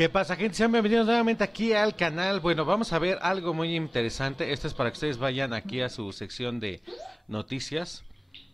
¿Qué pasa, gente? Sean bienvenidos nuevamente aquí al canal. Bueno, vamos a ver algo muy interesante. Esto es para que ustedes vayan aquí a su sección de noticias.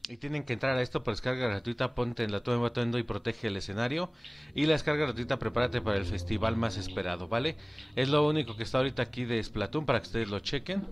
Y tienen que entrar a esto por descarga gratuita. Ponte en la tuba atuendo y protege el escenario. Y la descarga gratuita, prepárate para el festival más esperado, ¿vale? Es lo único que está ahorita aquí de Splatoon para que ustedes lo chequen.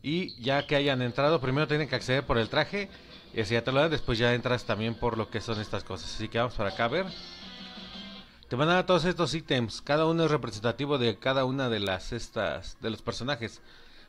Y ya que hayan entrado, primero tienen que acceder por el traje. Y si ya te lo dan, después ya entras también por lo que son estas cosas. Así que vamos para acá a ver. Te van a dar todos estos ítems. Cada uno es representativo de cada una de las estas de los personajes.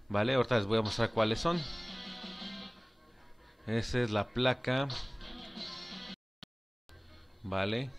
Vale, ahorita les voy a mostrar cuáles son. Esa es la placa. Vale.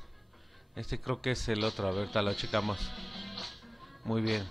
Este creo que es el otro. A ver, ahorita lo checamos. Muy bien.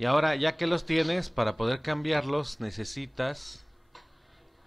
Y ahora, ya que los tienes, para poder cambiarlos, necesitas...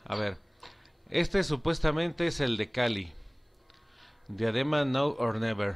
A ver. Este supuestamente es el de Cali. Diadema Now or Never.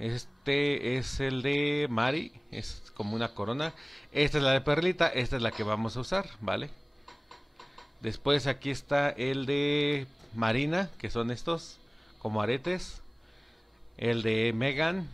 Este es el de Mari, es como una corona. Esta es la de Perlita, esta es la que vamos a usar, ¿vale? Después aquí está el de Marina, que son estos, como aretes. El de Megan,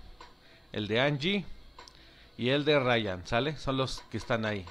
el de Angie y el de Ryan, ¿sale? Son los que están ahí.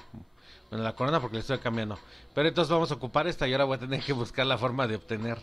Bueno, la corona porque le estoy cambiando. Pero entonces vamos a ocupar esta y ahora voy a tener que buscar la forma de obtener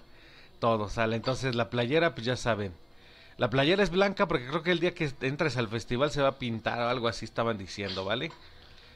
todo, ¿sale? Entonces la playera, pues ya saben la playera es blanca porque creo que el día que entres al festival se va a pintar o algo así estaban diciendo, ¿vale?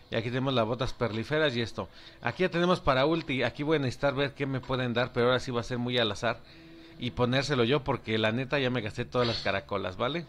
Y aquí tenemos las botas perliferas y esto. Aquí ya tenemos para ulti. Aquí voy a necesitar ver qué me pueden dar, pero ahora sí va a ser muy al azar. Y ponérselo yo porque la neta ya me gasté todas las caracolas, ¿vale?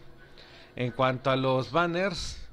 En cuanto a los banners,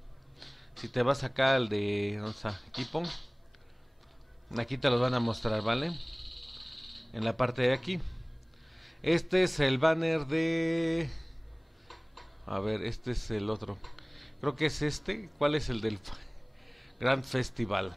si te vas acá al de... ¿Dónde está? Equipo. Aquí te los van a mostrar, ¿vale? En la parte de aquí. Este es el banner de... A ver, este es el otro. Creo que es este. ¿Cuál es el del Grand Festival?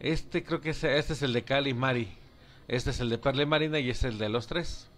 Este creo que es, este es el de Cali Mari. Este es el de Perle Marina y este es el de los tres.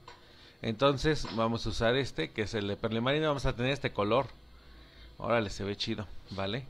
Entonces vamos a usar este, que es el de Perle Marina. Vamos a tener este color. Órale, se ve chido, ¿vale?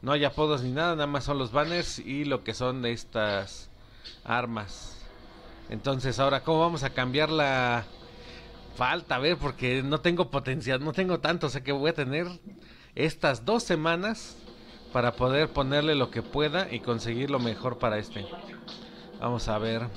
No hay apodos ni nada, nada más son los banners y lo que son estas armas. Entonces ahora, ¿cómo vamos a cambiar la, Falta, a ver, porque no tengo potencial, no tengo tanto, o sea que voy a tener estas dos semanas para poder ponerle lo que pueda y conseguir lo mejor para este. Vamos a ver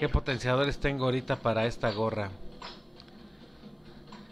qué potenciadores tengo ahorita para esta gorra.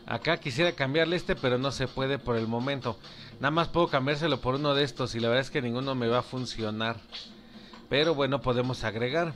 Acá quisiera cambiarle este, pero no se puede por el momento. Nada más puedo cambiárselo por uno de estos y la verdad es que ninguno me va a funcionar. Pero bueno, podemos agregar.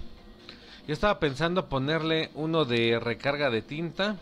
Yo estaba pensando ponerle uno de recarga de tinta,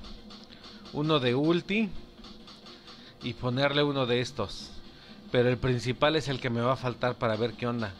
uno de ulti y ponerle uno de estos. Pero el principal es el que me va a faltar para ver qué onda.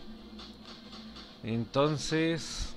Entonces...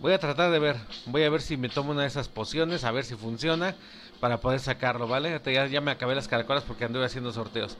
Voy a tratar de ver. Voy a ver si me tomo una de esas pociones. A ver si funciona. Para poder sacarlo, ¿vale? Ya, ya me acabé las caracolas porque anduve haciendo sorteos.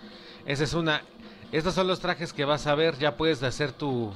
Esa es una... Estos son los trajes que vas a ver. Ya puedes hacer tu...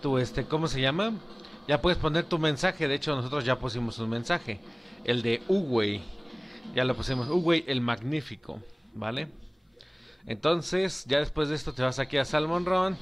Tu este... ¿Cómo se llama? Ya puedes poner tu mensaje. De hecho, nosotros ya pusimos un mensaje. El de Uwey. Ya lo pusimos. Uwey el Magnífico. ¿Vale? Entonces, ya después de esto te vas aquí a Salmon Run.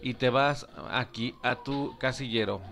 Y te vas aquí a tu casillero.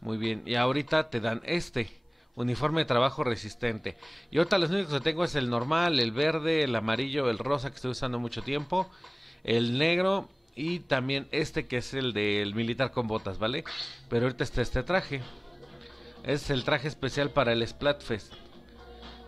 Muy bien. Y ahorita te dan este. Uniforme de trabajo resistente. Y ahorita los únicos que tengo es el normal, el verde, el amarillo, el rosa que estoy usando mucho tiempo. El negro y también este que es el del militar con botas, ¿vale? Pero ahorita está este traje. Es el traje especial para el Splatfest.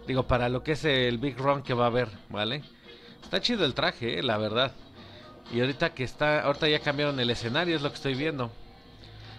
Digo, para lo que es el Big Run que va a haber, ¿vale? Está chido el traje, eh, la verdad. Y ahorita que está, ahorita ya cambiaron el escenario, es lo que estoy viendo.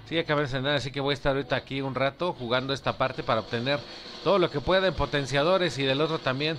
Sí, ya cambiaron el escenario, así que voy a estar ahorita aquí un rato jugando esta parte para obtener todo lo que pueda en potenciadores y del otro también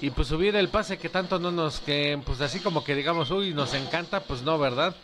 y pues subir el pase que tanto no nos que pues así como que digamos uy nos encanta pues no verdad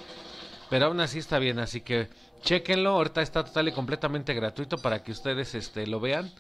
pero aún así está bien así que chequenlo ahorita está total y completamente gratuito para que ustedes este lo vean.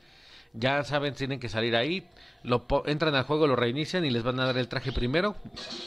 Ya saben tienen que salir ahí lo entran al juego lo reinician y les van a dar el traje primero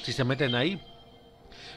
si se meten ahí.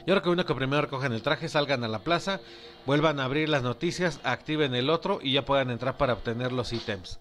Yo recomiendo que primero recojan el traje, salgan a la plaza, vuelvan a abrir las noticias, activen el otro y ya puedan entrar para obtener los ítems.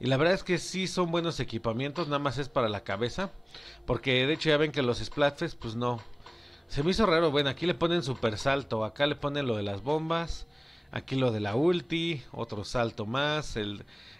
Y la verdad es que sí son buenos equipamientos, nada más es para la cabeza. Porque de hecho ya ven que los Splatfest, pues no. Se me hizo raro, bueno, aquí le ponen super salto, acá le ponen lo de las bombas, aquí lo de la ulti, otro salto más.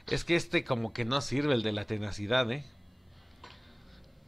Es que este como que no sirve, el de la tenacidad, ¿eh?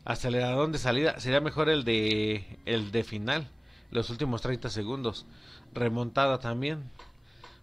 aceleradón de salida. Sería mejor el de el de final, los últimos 30 segundos. Remontada también.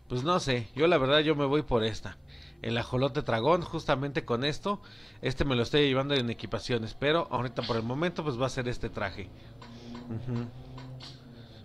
Pues no sé, yo la verdad yo me voy por esta. El ajolote dragón, justamente con esto. Este me lo estoy llevando en equipaciones, pero ahorita por el momento pues va a ser este traje.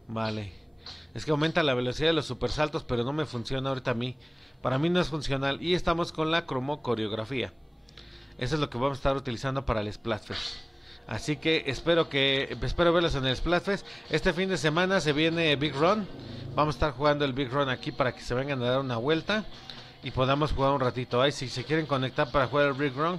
Vale. Es que aumenta la velocidad de los supersaltos, pero no me funciona ahorita a mí. Para mí no es funcional. Y estamos con la cromo coreografía. Eso es lo que vamos a estar utilizando para el Splatfest. Así que espero que espero verlos en el Splatfest. Este fin de semana se viene Big Run. Vamos a estar jugando el Big Run aquí para que se vengan a dar una vuelta y podamos jugar un ratito. Ahí si se quieren conectar para jugar el Big Run,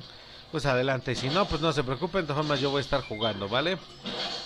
pues adelante. Si no, pues no se preocupen, de todas formas yo voy a estar jugando, ¿vale?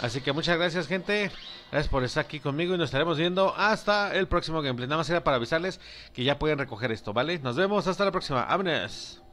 Así que muchas gracias, gente. Gracias por estar aquí conmigo y nos estaremos viendo hasta el próximo gameplay. Nada más era para avisarles que ya pueden recoger esto, ¿vale? Nos vemos hasta la próxima. ¡Vámonos!